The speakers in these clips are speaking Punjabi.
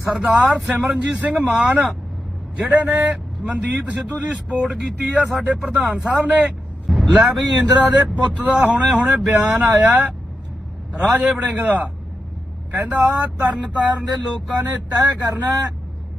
ਸਰਦਾਰ ਸਿਮਰਨਜੀਤ ਸਿੰਘ ਮਾਨ, ਜਿਹੜੇ ਨੇ ਮਨਦੀਪ ਸਿੱਧੂ ਦੀ ਸਪੋਰਟ ਕੀਤੀ ਆ ਸਾਡੇ ਪ੍ਰਧਾਨ ਸਾਹਿਬ ਨੇ। ਲੈ ਬਈ ਇੰਦਰਾ ਦੇ ਪੁੱਤ ਦਾ ਹੁਣੇ ਹੁਣੇ ਬਿਆਨ ਆਇਆ ਰਾਜੇ ਵੜਿੰਗ ਦਾ। ਕਹਿੰਦਾ ਤਰਨ ਤਾਰਨ ਦੇ ਲੋਕਾਂ ਨੇ ਤੈਅ ਕਰਨਾ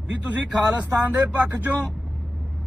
ਵੀ ਤੁਸੀਂ ਖਾਲਿਸਤਾਨ ਦੇ ਪੱਖ ਚੋਂ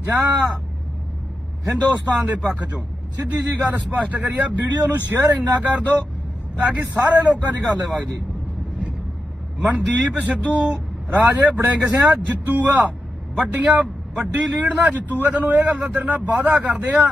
ਜਾਂ ਹਿੰਦੁਸਤਾਨ ਦੇ ਪੱਖ ਚੋਂ। ਸਿੱਧੀ ਜੀ ਗੱਲ ਸਪਸ਼ਟ ਕਰੀ ਵੀਡੀਓ ਨੂੰ ਸ਼ੇਅਰ ਇੰਨਾ ਕਰ ਦਿਓ ਤਾਂ ਕਿ ਸਾਰੇ ਲੋਕਾਂ ਦੀ ਗੱਲ ਵਗ ਜੀ ਮਨਦੀਪ ਸਿੱਧੂ ਰਾਜੇ ਵੜਿੰਗ ਸਿਆ ਜਿੱਤੂਗਾ। ਵੱਡੀਆਂ ਵੱਡੀ ਲੀਡ ਨਾਲ ਜਿੱਤੂਗਾ। ਤੈਨੂੰ ਇਹ ਗੱਲ ਦਾ ਤੇਰੇ ਨਾਲ ਵਾਅਦਾ ਕਰਦੇ ਆ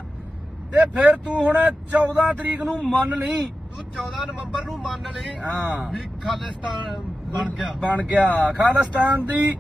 ਤੇ ਫਿਰ ਤੂੰ ਹੁਣ 14 ਤਰੀਕ ਨੂੰ ਮੰਨ ਲਈ। ਤੂੰ 14 ਨਵੰਬਰ ਨੂੰ ਮੰਨ ਲਈ ਹਾਂ। ਵੀ ਖਾਲਿਸਤਾਨ ਬਣ ਗਿਆ। ਬਣ ਗਿਆ। ਖਾਲਿਸਤਾਨ ਦੀ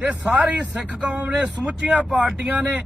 ਤੇ ਸਾਰੀ ਸਿੱਖ ਕੌਮ ਨੇ ਸਮੁੱਚੀਆਂ ਪਾਰਟੀਆਂ ਨੇ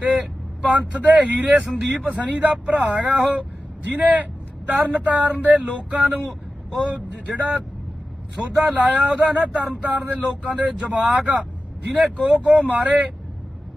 ਤੇ ਪੰਥ ਦੇ ਹੀਰੇ ਸੰਦੀਪ ਸਨੀ ਦਾ ਭਰਾ ਹੈਗਾ ਉਹ ਜਿਨੇ ਤਰਨ ਤਾਰਨ ਦੇ ਲੋਕਾਂ ਨੂੰ ਉਹ ਜਿਹੜਾ ਸੌਦਾ ਲਾਇਆ ਉਹਦਾ ਨਾ ਤਰਨ ਤਾਰਨ ਦੇ ਲੋਕਾਂ ਦੇ ਜਵਾਕ ਜਿਨੇ ਕੋ ਕੋ ਮਾਰੇ,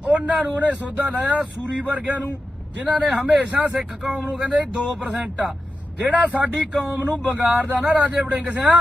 ਉਹਨਾਂ ਨੂੰ ਉਹਨੇ ਸੌਦਾ ਲਾਇਆ ਸੂਰੀ ਵਰਗਿਆਂ ਨੂੰ, ਜਿਨ੍ਹਾਂ ਨੇ ਹਮੇਸ਼ਾ ਸਿੱਖ ਕੌਮ ਨੂੰ ਕਹਿੰਦੇ 2% ਆ। ਜਿਹੜਾ ਸਾਡੀ ਕੌਮ ਨੂੰ ਬੰਗਾਰਦਾ ਨਾ ਰਾਜੇ ਵੜਿੰਗ ਸਿਆ,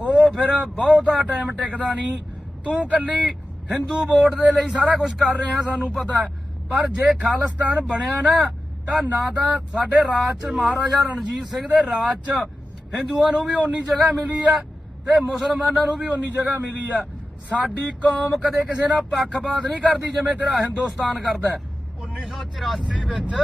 ਉਹ ਫਿਰ ਬਹੁਤਾ ਟਾਈਮ ਟਿਕਦਾ ਨਹੀਂ। ਤੂੰ ਕੱਲੀ ਹਿੰਦੂ ਵੋਟ ਦੇ ਲਈ ਸਾਰਾ ਕੁਝ ਕਰ ਰਿਹਾ, ਸਾਨੂੰ ਪਤਾ ਹੈ। ਪਰ ਜੇ ਖਾਲਿਸਤਾਨ ਬਣਿਆ ਨਾ, ਤਾਂ ਨਾ ਤਾਂ ਸਾਡੇ ਰਾਜ ਚ ਮਹਾਰਾਜਾ ਰਣਜੀਤ ਸਿੰਘ ਦੇ ਰਾਜ ਚ ਹਿੰਦੂਆਂ ਨੂੰ ਵੀ ਓਨੀ ਜਗ੍ਹਾ ਮਿਲੀ ਆ ਤੇ ਮੁਸਲਮਾਨਾਂ ਨੂੰ ਵੀ ਓਨੀ ਜਗ੍ਹਾ ਮਿਲੀ ਆ। ਸਾਡੀ ਕੌਮ ਕਦੇ ਕਿਸੇ ਨਾਲ ਪੱਖਪਾਤ ਨਹੀਂ ਕਰਦੀ ਜਿਵੇਂ ਤੇਰਾ ਹਿੰਦੁਸਤਾਨ ਕਰਦਾ ਹੈ। 1984 ਵਿੱਚ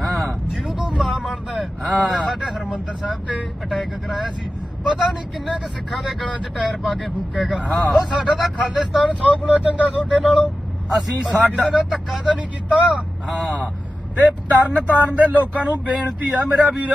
ਹਾਂ। ਜਿਹਨੂੰ ਤੂੰ ਮਾਂ ਮੰਨਦਾ ਹੈ ਹਾਂ। ਉਹਨੇ ਸਾਡੇ ਹਰਮੰਦਰ ਸਾਹਿਬ ਤੇ ਅਟੈਕ ਕਰਾਇਆ ਸੀ। ਪਤਾ ਨਹੀਂ ਕਿੰਨੇ ਕੁ ਸਿੱਖਾਂ ਦੇ ਗਲਾਂ 'ਚ ਟਾਇਰ ਪਾ ਕੇ ਫੂਕੇਗਾ। ਹਾਂ। ਉਹ ਸਾਡਾ ਤਾਂ ਖਾਲਿਸਤਾਨ 100 ਗੁਣਾ ਚੰਗਾ ਤੁਹਾਡੇ ਨਾਲੋਂ। ਅਸੀਂ ਅਸੀਂ ਸਾਡਾ ਕਿਸੇ ਨਾਲ ਧੱਕਾ ਤਾਂ ਨਹੀਂ ਕੀਤਾ। ਹਾਂ। ਤੇ ਤਰਨ ਤਾਰਨ ਦੇ ਲੋਕਾਂ ਨੂੰ ਬੇਨਤੀ ਆ ਮੇਰਾ ਵੀਰ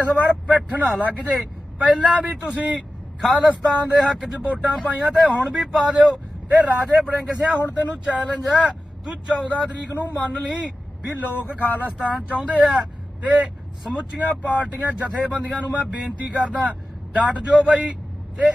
ਇਸ ਵਾਰ ਪਿੱਠ ਨਾ ਲੱਗ ਜੇ। ਪਹਿਲਾਂ ਵੀ ਤੁਸੀਂ ਖਾਲਿਸਤਾਨ ਦੇ ਹੱਕ 'ਚ ਵੋਟਾਂ ਪਾਈਆਂ ਤੇ ਹੁਣ ਵੀ ਪਾ ਦਿਓ। ਤੇ ਰਾਜੇ ਬੜਿੰਗ ਸਿਆ, ਹੁਣ ਤੈਨੂੰ ਚੈਲੰਜ ਹੈ। ਤੂੰ 14 ਤਰੀਕ ਨੂੰ ਮੰਨ ਲਈ ਵੀ ਲੋਕ ਖਾਲਿਸਤਾਨ ਚਾਹੁੰਦੇ ਆ। ਤੇ ਸਮੁੱਚੀਆਂ ਪਾਰਟੀਆਂ ਜਥੇਬੰਦੀਆਂ ਨੂੰ ਮੈਂ ਬੇਨਤੀ ਕਰਦਾ, ਡਟ ਜੋ ਬਈ। ਤੇ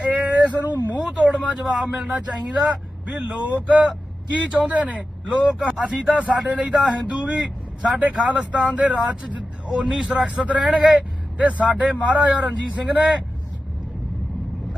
ਇਸ ਨੂੰ ਮੂੰਹ ਤੋੜਵਾ ਜਵਾਬ ਮਿਲਣਾ ਚਾਹੀਦਾ ਵੀ ਲੋਕ ਕੀ ਚਾਹੁੰਦੇ ਨੇ? ਲੋਕ, ਅਸੀਂ ਤਾਂ ਸਾਡੇ ਲਈ ਤਾਂ ਹਿੰਦੂ ਵੀ, ਸਾਡੇ ਖਾਲਿਸਤਾਨ ਦੇ ਰਾਜ ਚ ਜ- ਓਨੀ ਸੁਰੱਖਿਅਤ ਰਹਿਣਗੇ। ਤੇ ਸਾਡੇ ਮਹਾਰਾਜਾ ਰਣਜੀਤ ਸਿੰਘ ਨੇ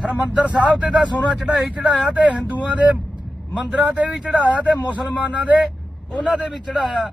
ਹਰਮੰਦਰ ਸਾਹਿਬ ਤੇ ਤਾਂ ਸੋਨਾ ਚੜਾਈ ਚੜਾਇਆ ਤੇ ਹਿੰਦੂਆਂ ਦੇ ਮੰਦਰਾਂ ਤੇ ਵੀ ਚੜਾਇਆ ਤੇ ਮੁਸਲਮਾਨਾਂ ਦੇ ਉਹਨਾਂ ਦੇ ਵੀ ਚੜਾਇਆ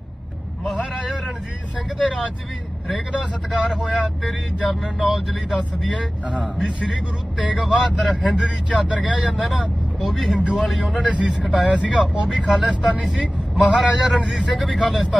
ਮਹਾਰਾਜਾ ਰਣਜੀਤ ਸਿੰਘ ਦੇ ਰਾਜ 'ਚ ਵੀ ਹਰੇਕ ਦਾ ਸਤਿਕਾਰ ਹੋਇਆ। ਤੇਰੀ ਜਰਨਲ ਨੌਲੇਜ ਲਈ ਦੱਸ ਦਈਏ ਹਾਂ। ਵੀ ਸ੍ਰੀ ਗੁਰੂ ਤੇਗ ਬਹਾਦਰ ਹਿੰਦ ਦੀ ਚਾਦਰ ਕਿਹਾ ਜਾਂਦਾ ਨਾ ਉਹ ਵੀ ਹਿੰਦੂਆਂ ਲਈ ਉਹਨਾਂ ਨੇ ਸੀਸ ਕਟਾਇਆ ਸੀਗਾ। ਉਹ ਵੀ ਖਾਲਿਸਤਾਨੀ ਸੀ। ਮਹਾਰਾਜਾ ਰਣਜੀਤ ਸਿੰਘ ਵੀ ਖਾਲਿਸਤਾਨੀ